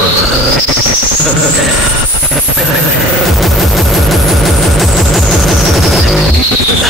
Ha ha ha ha!